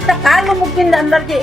కాళ్ళు ఇట్ట కాళ్ళు ముక్కింది అందరికి.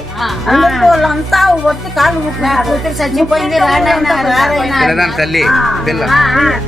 అందరికి వాళ్ళంతా వచ్చి కాళ్ళు ముక్కినారు. చచ్చిపోయింది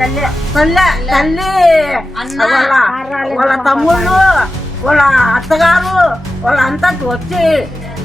తల్లి తల్లి తల్లి వాళ్ళ వాళ్ళ తమ్ముళ్ళు వాళ్ళ అత్తగారు వాళ్ళంతా వచ్చి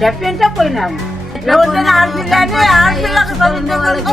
చెప్పింటే పోయినాము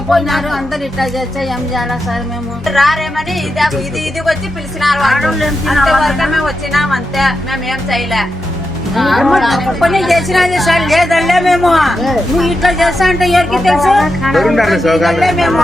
పోయినారు? అందరు ఇట్లా చేస్తే ఏం చేయాలా సార్ మేము? రారేమని ఇది ఇది వచ్చి పిలిచినారు వాళ్ళు. ఆడోళ్ళు ఏం తినాలి అంతే వాళ్ళని? వరకే మేము వచ్చినాం అంతే. మేము ఏం చేయలే. పని చేసినది సార్ లేదండే మేము. నువ్వు ఇట్లా చేస్తా అంటే ఎవరికి తెలుసు? మేము.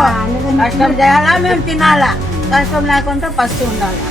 కష్టం చేయాలా మేము తినాలా? కష్టం లేకుండా ఫస్ట్ ఉండాలి?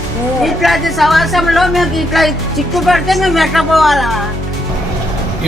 ఇట్లాంటి సవాసంలో మేము ఇట్లా చిక్కు పెడితే మేము ఎట్లా పోవాలా?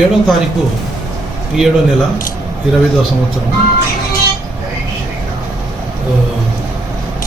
ఏడో తారీఖు ఈ ఏడో నెల ఇరవైదో సంవత్సరం.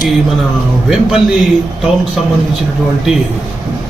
ఈ మన వేంపల్లి టౌన్కి సంబంధించినటువంటి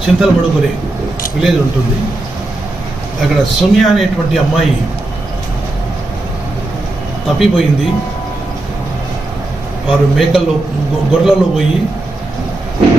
చింతలమడుగురి విలేజ్ ఉంటుంది. అక్కడ సుమియా అనేటువంటి అమ్మాయి తప్పిపోయింది. వారు మేకల్లో గొర్రెలలో పోయి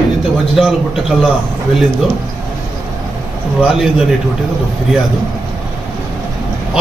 ఏదైతే వజ్రాల గుట్టకల్లా వెళ్ళిందో రాలేదు అనేటువంటిది ఒక ఫిర్యాదు.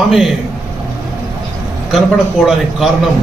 ఆమె కనపడకపోవడానికి కారణం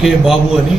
కే బాబు అని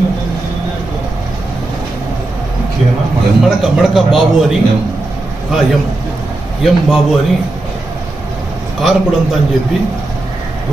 మడక మడక బాబు అని ఆ, ఎం. ఎం బాబు అని కారకుడంతా అని చెప్పి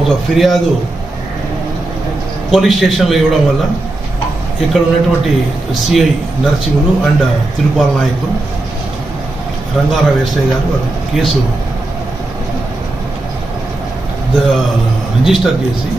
ఒక ఫిర్యాదు పోలీస్ స్టేషన్లో ఇవ్వడం వల్ల ఇక్కడ ఉన్నటువంటి సిఐ నరసింహులు అండ్ తిరుపాల నాయకులు రంగారావు ఎస్ఐ గారు వారు కేసు రిజిస్టర్ చేసి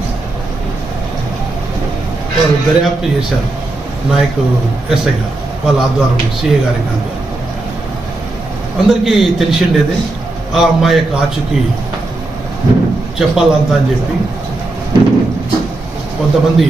వారు దర్యాప్తు చేశారు. నాయకు ఎస్ఐ గారు వాళ్ళ ఆధ్వర్యంలో సిఐ గారి ఆధ్వర్యం అందరికీ తెలిసిండేదే ఆ అమ్మాయి యొక్క ఆచుకి చెప్పాలంతా అని చెప్పి. కొంతమంది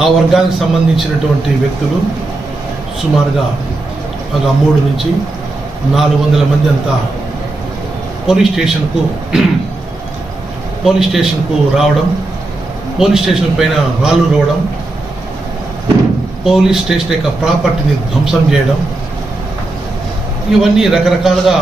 ఆ వర్గానికి సంబంధించినటువంటి వ్యక్తులు సుమారుగా ఒక మూడు నుంచి నాలుగు వందల మంది అంతా పోలీస్ స్టేషన్కు పోలీస్ స్టేషన్కు రావడం పోలీస్ స్టేషన్ పైన రాళ్ళు రోవడం పోలీస్ స్టేషన్ యొక్క ప్రాపర్టీని ధ్వంసం చేయడం ఇవన్నీ రకరకాలుగా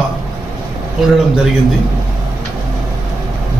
ఉండడం జరిగింది.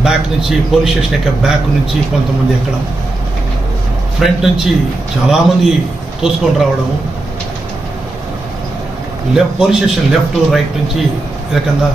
బ్యాక్ నుంచి పోలీస్ స్టేషన్ యొక్క బ్యాక్ నుంచి కొంతమంది ఎక్కడ ఫ్రంట్ నుంచి చాలామంది తోసుకొని రావడము. Left police station left right నుంచి ఈ రకంగా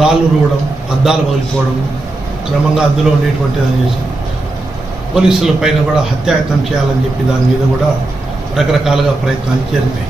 రాళ్ళు రూవడం అద్దాలు పగిలిపోవడం క్రమంగా అందులో ఉండేటువంటి దాన్ని చేసి పోలీసుల పైన కూడా హత్యాయత్నం చేయాలని చెప్పి దాని మీద కూడా రకరకాలుగా ప్రయత్నాలు జరిగినాయి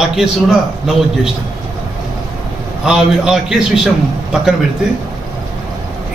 ఆ కేసు కూడా నమోదు చేసినాం. ఆ ఆ కేసు విషయం పక్కన పెడితే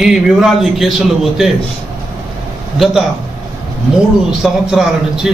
ఈ వివరాలు ఈ కేసుల్లో పోతే గత మూడు సంవత్సరాల నుంచి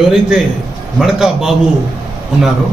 ఎవరైతే మడకా బాబు ఉన్నారో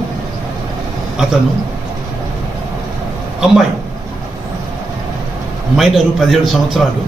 అతను అమ్మాయి మైనరు పదిహేడు సంవత్సరాలు.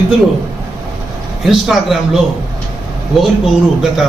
ఇద్దరు ఇన్స్టాగ్రామ్లో ఒకరికొకరు గత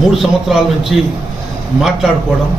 మూడు సంవత్సరాల నుంచి మాట్లాడుకోవడం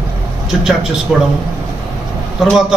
చిట్చాట్ చేసుకోవడం. తర్వాత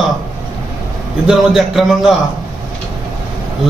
ఇద్దరి మధ్య క్రమంగా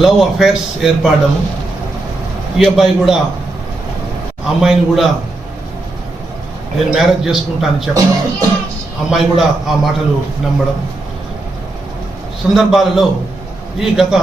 లవ్ అఫైర్స్ ఏర్పడము ఈ అబ్బాయి కూడా అమ్మాయిని కూడా నేను మ్యారేజ్ చేసుకుంటానని చెప్పడం. అమ్మాయి కూడా ఆ మాటలు నమ్మడం. సందర్భాలలో ఈ గత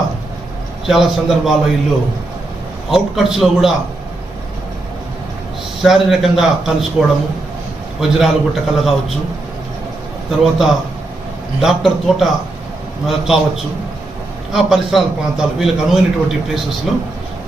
చాలా సందర్భాల్లో వీళ్ళు అవుట్కట్స్లో కూడా శారీరకంగా కలుసుకోవడము వజ్రాలు గుట్టకల్ల కావచ్చు తర్వాత డాక్టర్ తోట కావచ్చు ఆ పరిసరాల ప్రాంతాలు వీళ్ళకి అనువైనటువంటి ప్లేసెస్లో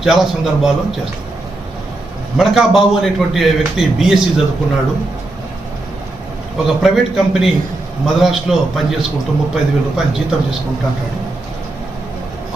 చాలా సందర్భాల్లో చేస్తారు. మడకా బాబు అనేటువంటి వ్యక్తి బీఎస్సీ చదువుకున్నాడు. ఒక ప్రైవేట్ కంపెనీ మద్రాసులో పనిచేసుకుంటూ ముప్పై ఐదు వేల రూపాయలు జీతం చేసుకుంటూ అంటాడు.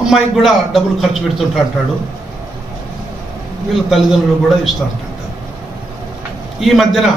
అమ్మాయికి కూడా డబ్బులు ఖర్చు పెడుతుంటా అంటాడు. వీళ్ళ తల్లిదండ్రులు కూడా ఇస్తూ ఉంటాడు ఈ మధ్యన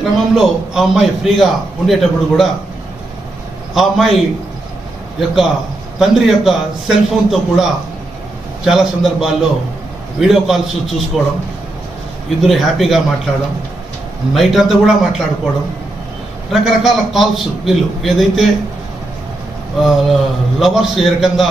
క్రమంలో ఆ అమ్మాయి ఫ్రీగా ఉండేటప్పుడు కూడా ఆ అమ్మాయి యొక్క తండ్రి యొక్క సెల్ ఫోన్తో కూడా చాలా సందర్భాల్లో వీడియో కాల్స్ చూసుకోవడం ఇద్దరు హ్యాపీగా మాట్లాడడం నైట్ అంతా కూడా మాట్లాడుకోవడం రకరకాల కాల్స్ వీళ్ళు. ఏదైతే లవర్స్ ఏ రకంగా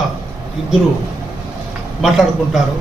ఇద్దరు మాట్లాడుకుంటారో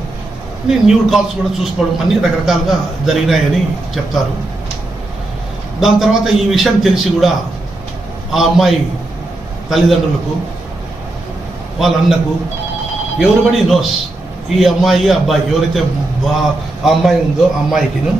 న్యూ కాల్స్ కూడా చూసుకోవడం అన్ని రకరకాలుగా జరిగినాయని చెప్తారు. దాని తర్వాత ఈ విషయం తెలిసి కూడా ఆ అమ్మాయి తల్లిదండ్రులకు వాళ్ళ అన్నకు ఎవరిబడి నోస్ ఈ అమ్మాయి అబ్బాయి ఎవరైతే బా ఆ అమ్మాయి ఉందో ఆ అమ్మాయికిను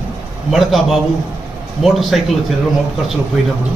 మడకా బాబు మోటార్ సైకిల్లో తిరగడం మోటార్ ఖర్చులో పోయినప్పుడు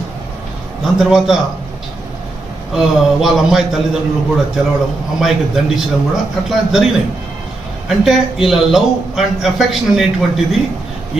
దాని తర్వాత వాళ్ళ అమ్మాయి తల్లిదండ్రులు కూడా తెలవడం అమ్మాయికి దండించడం కూడా అట్లా జరిగినాయి. అంటే ఇలా లవ్ అండ్ అఫెక్షన్ అనేటువంటిది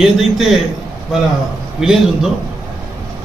ఏదైతే మన విలేజ్ ఉందో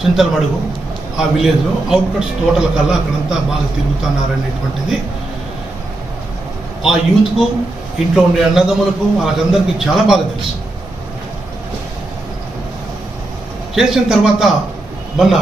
చింతలమడుగు ఆ విలేజ్లో అవుట్కట్స్ తోటల కల్లా అక్కడంతా బాగా తిరుగుతున్నారనేటువంటిది ఆ యూత్కు ఇంట్లో ఉండే అన్నదమ్ములకు వాళ్ళకందరికీ చాలా బాగా తెలుసు. చేసిన తర్వాత మొన్న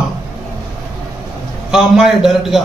ఆ అమ్మాయి డైరెక్ట్గా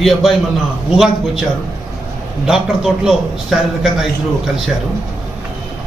ఈ అబ్బాయి మొన్న ఉగాదికి వచ్చారు. డాక్టర్ తోటలో శారీరకంగా ఇద్దరు కలిశారు.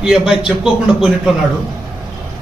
ఈ అబ్బాయి చెప్పుకోకుండా పోయినట్లున్నాడు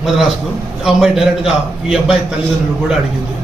మద్రాసుకు ఆ అమ్మాయి డైరెక్ట్గా ఈ అబ్బాయి తల్లిదండ్రులు కూడా అడిగింది.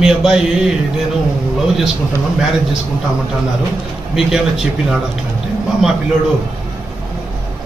మీ అబ్బాయి నేను లవ్ చేసుకుంటాను మ్యారేజ్ చేసుకుంటామంటున్నారు మీకేమైనా చెప్పినాడు? అట్లా అంటే మా మా పిల్లోడు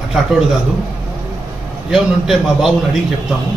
అట్లా అటోడు కాదు. ఏమైనా ఉంటే మా బాబుని అడిగి చెప్తాము.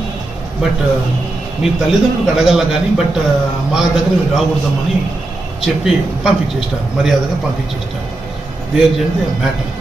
బట్ మీ తల్లిదండ్రులకు అడగల కానీ బట్ మా దగ్గర మీరు రాకూడదామని చెప్పి పంపించేస్తారు మర్యాదగా పంపించేస్తారు దేర్ జన్ మ్యాటర్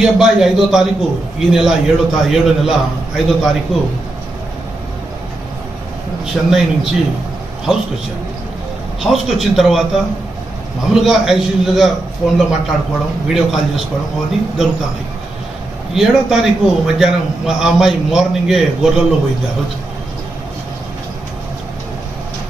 ఈ అబ్బాయి ఐదో తారీఖు ఈ నెల ఏడో తా ఏడో నెల ఐదో తారీఖు చెన్నై నుంచి హౌస్కి వచ్చారు. హౌస్కి వచ్చిన తర్వాత మామూలుగా యాజ్ యూజువల్గా ఫోన్లో మాట్లాడుకోవడం వీడియో కాల్ చేసుకోవడం అవన్నీ జరుగుతున్నాయి ఏడో తారీఖు మధ్యాహ్నం ఆ అమ్మాయి మార్నింగే గొర్రెల్లో పోయింది ఆ రోజు.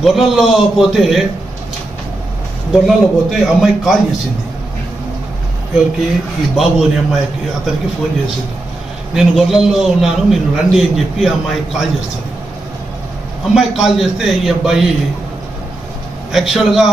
గొర్రెల్లో పోతే గొర్రెల్లో పోతే అమ్మాయి కాల్ చేసింది. ఎవరికి ఈ బాబు అనే అమ్మాయికి అతనికి ఫోన్ చేసింది. నేను గొర్రెల్లో ఉన్నాను మీరు రండి అని చెప్పి అమ్మాయికి కాల్ చేస్తుంది అమ్మాయికి కాల్ చేస్తే ఈ అబ్బాయి యాక్చువల్గా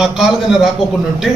ఆ కాల్ కన్నా రాకోకుండా ఉంటే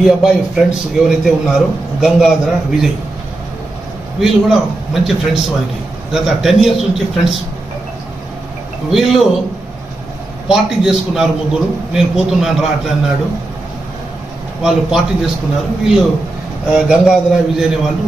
ఈ అబ్బాయి ఫ్రెండ్స్ ఎవరైతే ఉన్నారో గంగాధర విజయ్ వీళ్ళు కూడా మంచి ఫ్రెండ్స్ వారికి. గత టెన్ ఇయర్స్ నుంచి ఫ్రెండ్స్. వీళ్ళు పార్టీ చేసుకున్నారు ముగ్గురు. నేను పోతున్నాను రా అట్లా అన్నాడు. వాళ్ళు పార్టీ చేసుకున్నారు. వీళ్ళు గంగాధర విజయ్ అనే వాళ్ళు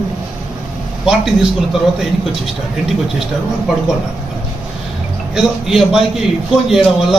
పార్టీ తీసుకున్న తర్వాత ఇంటికి వచ్చేస్తారు ఇంటికి వచ్చేసారు వాళ్ళు పడుకున్నారు. ఏదో ఈ అబ్బాయికి ఫోన్ చేయడం వల్ల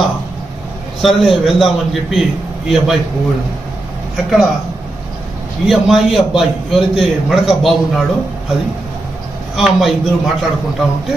సరేలే వెళ్దామని చెప్పి ఈ అబ్బాయి పోయాడు అక్కడ ఈ అమ్మాయి అబ్బాయి ఎవరైతే మడక బాగున్నాడో అది ఆ అమ్మాయి ఇద్దరు మాట్లాడుకుంటా ఉంటే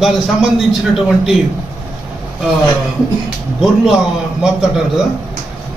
దానికి సంబంధించినటువంటి గొర్రెలు ఆ మాపుతుంటారు కదా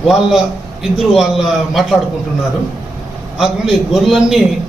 వాళ్ళ ఇద్దరు వాళ్ళ మాట్లాడుకుంటున్నారు. అక్కడ ఈ గొర్రెలన్నీ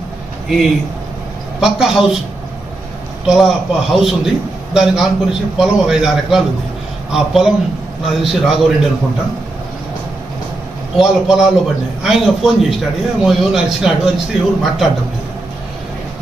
ఈ పక్క హౌస్ తొల ప- హౌస్ ఉంది. దానికి ఆనుకునేసి పొలం ఒక ఐదు ఆరు ఎకరాలు ఉంది. ఆ పొలం నాకు తెలిసి రాఘవరెడ్డి అనుకుంటా. వాళ్ళ పొలాల్లో పడినాయి. ఆయన ఫోన్ చేసినాడు. ఏమో ఎవరు అరిచినాడు అరిస్తే ఎవరు మాట్లాడటం లేదు.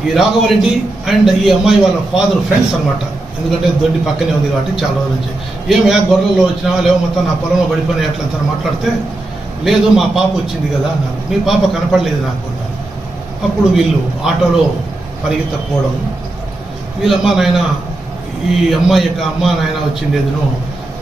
ఈ రాఘవరెడ్డి అండ్ ఈ అమ్మాయి వాళ్ళ ఫాదర్ ఫ్రెండ్స్ అన్నమాట. ఎందుకంటే దొడ్డి పక్కనే ఉంది కాబట్టి చాలా రోజుల నుంచి. ఏమయ్యా గొర్రెల్లో వచ్చినా లేవో మొత్తం నా పొలంలో పడిపోయినా ఎట్లా అంతా మాట్లాడితే లేదు మా పాప వచ్చింది కదా అన్నారు మీ పాప కనపడలేదు నాకు అన్నారు అప్పుడు వీళ్ళు ఆటోలో పరిగెత్తకపోవడం వీళ్ళమ్మ నాయన ఈ అమ్మాయి యొక్క అమ్మ నాయన వచ్చిండేదిను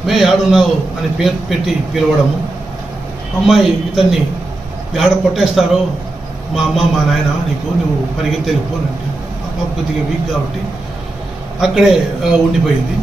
మే ఆడున్నావు అని పేరు పెట్టి పిలవడము. అమ్మాయి ఇతన్ని ఆడ కొట్టేస్తారో? మా అమ్మ మా నాయన నీకు నువ్వు పరిగెత్తి వెళ్ళిపోనంటే ఆ పాప కొద్దిగా వీక్ కాబట్టి అక్కడే ఉండిపోయింది.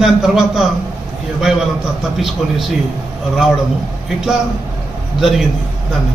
దాని తర్వాత ఈ అబ్బాయి వాళ్ళంతా తప్పించుకొనేసి రావడము. ఇట్లా జరిగింది దాన్ని.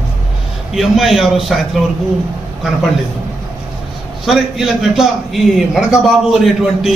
ఈ అమ్మాయి ఆ రోజు సాయంత్రం వరకు కనపడలేదు. సరే వీళ్ళకి ఎట్లా ఈ మడకబాబు అనేటువంటి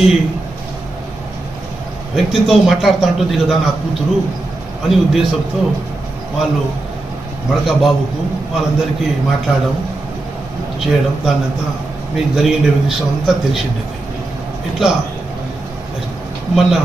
వ్యక్తితో మాట్లాడుతూ ఉంటుంది కదా నా కూతురు అని ఉద్దేశంతో వాళ్ళు మడక బాబుకు వాళ్ళందరికీ మాట్లాడడం చేయడం దాన్ని అంతా మీకు జరిగిండే విషయం అంతా తెలిసిండేది ఇట్లా మొన్న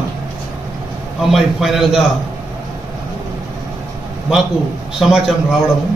అమ్మాయి ఫైనల్గా మాకు సమాచారం రావడము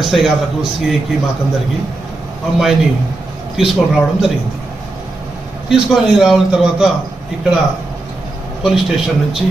ఎస్ఐ గారులకు సిఐకి మాకందరికీ అమ్మాయిని తీసుకొని రావడం జరిగింది. తీసుకొని రావడం తర్వాత ఇక్కడ పోలీస్ స్టేషన్ నుంచి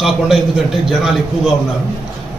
కాకుండా ఎందుకంటే జనాలు ఎక్కువగా ఉన్నారు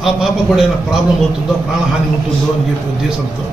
ఆ పాప కూడా ఏమైనా ప్రాబ్లం అవుతుందో ప్రాణహాని ఉంటుందో అని చెప్పే ఉద్దేశంతో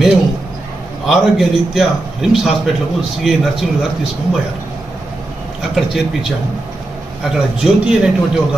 మేము ఆరోగ్య రీత్యా రిమ్స్ హాస్పిటల్కు సిఐ నర్సింగ్ గారు తీసుకొని పోయారు. అక్కడ చేర్పించాము. అక్కడ జ్యోతి అనేటువంటి ఒక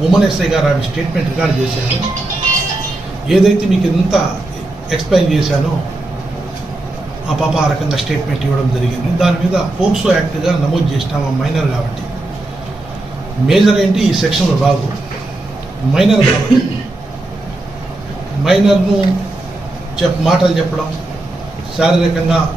ఉమెన్ ఎస్ఐ గారు ఆమె స్టేట్మెంట్ రికార్డు చేశారు. ఏదైతే మీకు ఎంత ఎక్స్ప్లెయిన్ చేశానో ఆ పాప ఆ రకంగా స్టేట్మెంట్ ఇవ్వడం జరిగింది. దాని మీద పోక్సో యాక్ట్గా నమోదు చేసినాం ఆ మైనర్ కాబట్టి. మేజర్ ఏంటి? ఈ సెక్షన్లో రావు. మైనర్ కాబట్టి. మైనర్ను చెప్ మాటలు చెప్పడం శారీరకంగా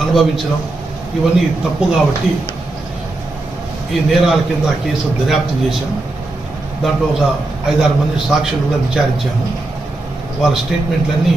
అనుభవించడం ఇవన్నీ తప్పు కాబట్టి ఈ నేరాల కింద కేసు దర్యాప్తు చేశాము దాంట్లో ఒక ఐదారు మంది సాక్షులు కూడా విచారించాము. వాళ్ళ స్టేట్మెంట్లన్నీ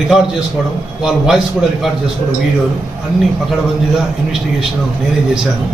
రికార్డ్ చేసుకోవడం వాళ్ళ వాయిస్ కూడా రికార్డ్ చేసుకోవడం వీడియోలు అన్నీ పకడబందీగా ఇన్వెస్టిగేషన్ నేనే చేశాను.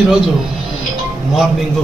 ఈరోజు మార్నింగ్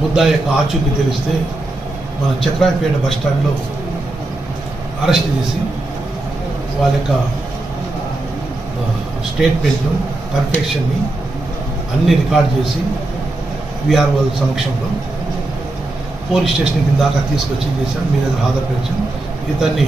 ముద్దా యొక్క ఆచూకీ తెలిస్తే మన చక్రాయపేట బస్టాండ్లో అరెస్ట్ చేసి వాళ్ళ యొక్క స్టేట్మెంట్ను కన్ఫెక్షన్ని అన్ని రికార్డ్ చేసి విఆర్ఓ సమక్షంలో పోలీస్ స్టేషన్ కింద దాకా తీసుకొచ్చి చేశాం? మీ దగ్గర హాజరుపరిచాం ఇతన్ని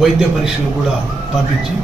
వైద్య పరీక్షలు కూడా పంపించి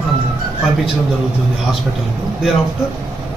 మనం పంపించడం జరుగుతుంది హాస్పిటల్కు. దేర్ ఆఫ్టర్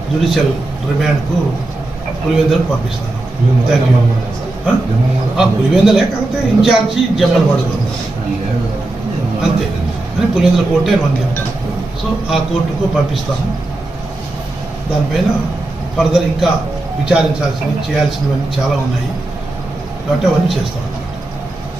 జ్యుడిషియల్ రిమాండ్కు పులివెందులకు పంపిస్తాను పులివెందులే కాకపోతే ఇన్ఛార్జి జమ్మల్ పడుతుంది అంతే. అని పులివెందుల కోర్టే మనం చెప్తాం. సో ఆ కోర్టుకు పంపిస్తాము. దానిపైన ఫర్దర్ ఇంకా విచారించాల్సినవి చేయాల్సినవన్నీ చాలా ఉన్నాయి. కాబట్టి అవన్నీ చేస్తాం.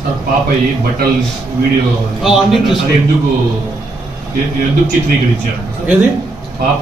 సార్ పాప ఈ బట్టలు వీడియో ఎందుకు ఎందుకు చిత్రీకరించారు? ఏది? పాప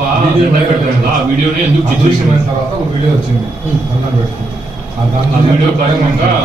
ఆ వీడియోని ఎందుకు చిత్రీకరించారు? తర్వాత ఒక వీడియో వచ్చింది.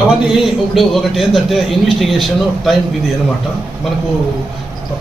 అవన్నీ ఇప్పుడు ఒకటి ఏంటంటే ఇన్వెస్టిగేషన్ టైం ఇది అనమాట మనకు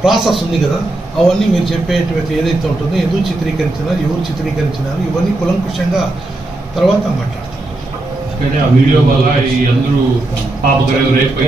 ప్రాసెస్ ఉంది కదా. అవన్నీ మీరు చెప్పేటువంటి ఏదైతే ఉంటుందో ఎందుకు చిత్రీకరించినారు ఎవరు చిత్రీకరించినారు ఇవన్నీ కులంకుషంగా తర్వాత మాట్లాడతాం. ఆ వీడియో వల్ల అందరూ పాప రేపు.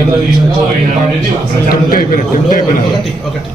ఒకటి ఒకటి.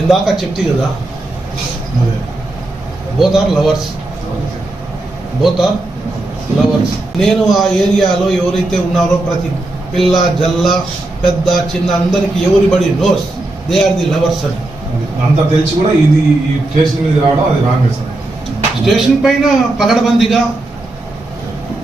ఇందాక చెప్తే కదా both are lovers. Both are lovers. నేను ఆ ఏరియాలో ఎవరైతే ఉన్నారో ప్రతి పిల్ల జల్ల పెద్ద చిన్న అందరికి everybody knows. They are the lovers అని. అంత తెలిసి కూడా ఇది ఈ స్టేషన్ మీద రావడం అది రాంగ్ సార్ స్టేషన్ పైన పగడబందిగా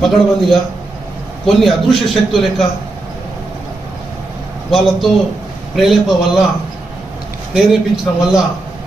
పగడబందిగా కొన్ని అదృశ్య శక్తుల లెక్క వాళ్ళతో ప్రేరేప వల్ల ప్రేరేపించడం వల్ల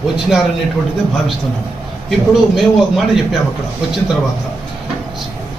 వచ్చినారనేటువంటిదే భావిస్తున్నాము ఇప్పుడు మేము ఒక మాట చెప్పాము అక్కడ వచ్చిన తర్వాత.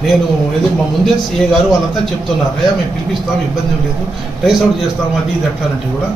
నేను ఏదో మా ముందే సీఏ గారు వాళ్ళంతా చెప్తున్నారు. అయ్యా మేము పిలిపిస్తాం ఇబ్బంది లేదు. ట్రేస్ అవుట్ చేస్తాం అది ఇది అట్లా అంటే కూడా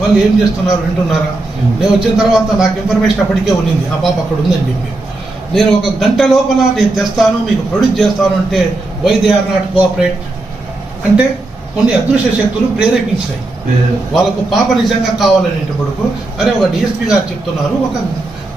వాళ్ళు ఏం చేస్తున్నారు వింటున్నారా? నేను వచ్చిన తర్వాత నాకు ఇన్ఫర్మేషన్ అప్పటికే ఉన్నింది. ఆ పాప అక్కడ ఉందని చెప్పి. నేను ఒక గంట లోపల నేను తెస్తాను మీకు ప్రొడ్యూస్ చేస్తాను అంటే why they are not cooperate అంటే కొన్ని అదృశ్య శక్తులు ప్రేరేపించినాయి వాళ్ళకు పాప నిజంగా కావాలనేటప్పుడు అరే ఒక డిఎస్పీ గారు చెప్తున్నారు ఒక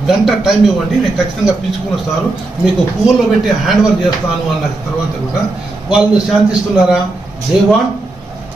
గంట టైం ఇవ్వండి నేను ఖచ్చితంగా పిలుచుకుని వస్తారు మీకు పువ్వుల్లో పెట్టి హ్యాండ్ ఓవర్ చేస్తాను అన్న తర్వాత కూడా వాళ్ళు శాంతిస్తున్నారా? దే వాంట్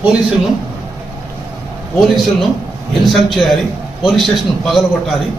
పోలీసులను పోలీసులను ఇన్సల్ట్ చేయాలి పోలీస్ స్టేషన్ పగలగొట్టాలి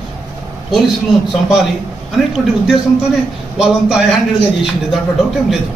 పోలీసులను చంపాలి అనేటువంటి ఉద్దేశంతోనే వాళ్ళంతా హ్యాండెడ్గా చేసింది దాంట్లో డౌట్ ఏం లేదు.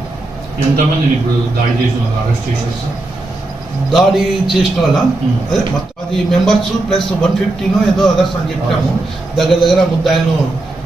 ఎంతమందిని ఇప్పుడు దాడి చేసిన అరెస్ట్ సార్ దాడి చేసిన వాళ్ళ. అదే మొత్తం అది మెంబర్స్ ప్లస్ వన్ ఫిఫ్టీనో ఏదో అదర్స్ అని చెప్పాము. దగ్గర దగ్గర ముద్దాయిను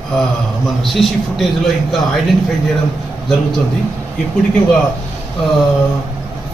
ఆ, మన సీసీ ఫుటేజ్లో ఇంకా ఐడెంటిఫై చేయడం జరుగుతుంది. ఇప్పటికీ ఒక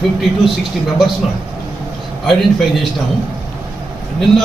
ఫిఫ్టీ టు సిక్స్టీ మెంబర్స్ను ఐడెంటిఫై చేసినాము. నిన్న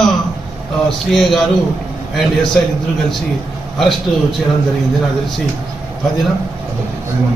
సిఏ గారు అండ్ ఎస్ఐ ఇద్దరు కలిసి అరెస్ట్ చేయడం జరిగింది. నాకు తెలిసి పదిన?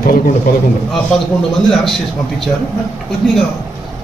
పదకొండు. పదకొండు. ఆ పదకొండు మందిని అరెస్ట్ చేసి పంపించారు. బట్ కొద్దిగా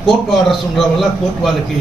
కోర్టు ఆర్డర్స్ ఉండడం వల్ల కోర్టు వాళ్ళకి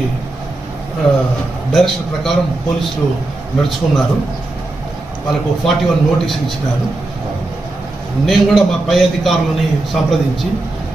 డైరెక్షన్ ప్రకారం పోలీసులు నడుచుకున్నారు. వాళ్ళకు ఫార్టీ వన్ నోటీస్ ఇచ్చినారు. నేను కూడా మా పై అధికారులని సంప్రదించి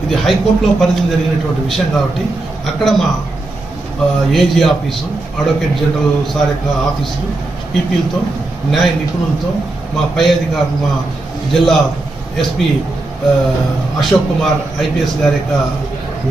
ఇది హైకోర్టులో పరిధి జరిగినటువంటి విషయం కాబట్టి అక్కడ మా AG office advocate general sir యొక్క ఆఫీసులు పీపీలతో న్యాయ నిపుణులతో మా పై అధికారులు మా జిల్లా ఎస్పీ అశోక్ కుమార్ ఐపీఎస్ గారి యొక్క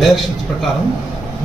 డైరెక్షన్స్ ప్రకారం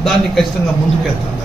దాన్ని ఖచ్చితంగా ముందుకెళ్తాం.